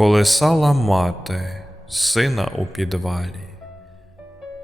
колесала мати сина у підвалі.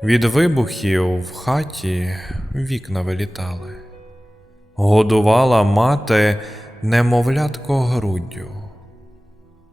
Від вибухів в хаті вікна вилітали. Годувала мати немовлятко груддю.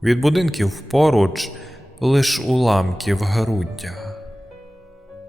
Від будинків поруч лиш уламків груддя.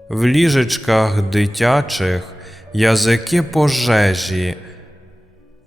В ліжечках дитячих язики пожежі,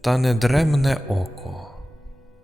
та недремне око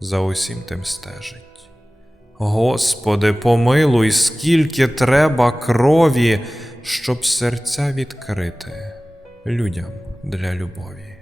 за усім тим стежить. Господи, помилуй, скільки треба крові, щоб серця відкрити людям для любові.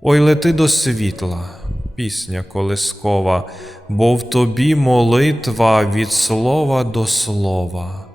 Ой, лети до світла, пісня колискова, бо в тобі молитва від слова до слова,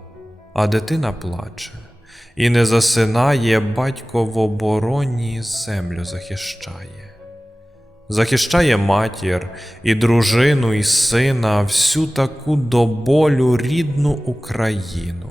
а дитина плаче і не засинає, батько в обороні землю захищає. Захищає матір і дружину, і сина, всю таку до болю рідну Україну.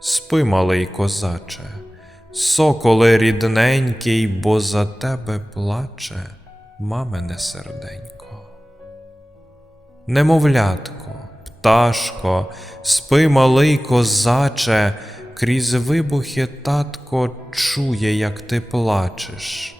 Спи, малий козаче, соколе рідненький, бо за тебе плаче мамине серденько. Немовлятко, пташко, спи, малий козаче, крізь вибухи татко чує, як ти плачеш.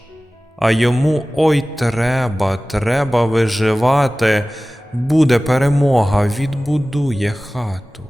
А йому ой треба, треба виживати, буде перемога, відбудує хату.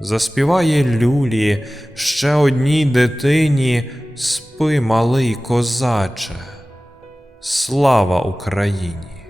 Заспіває люлі ще одній дитині, спи, малий козаче, слава Україні.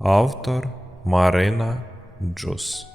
Автор Марина Джус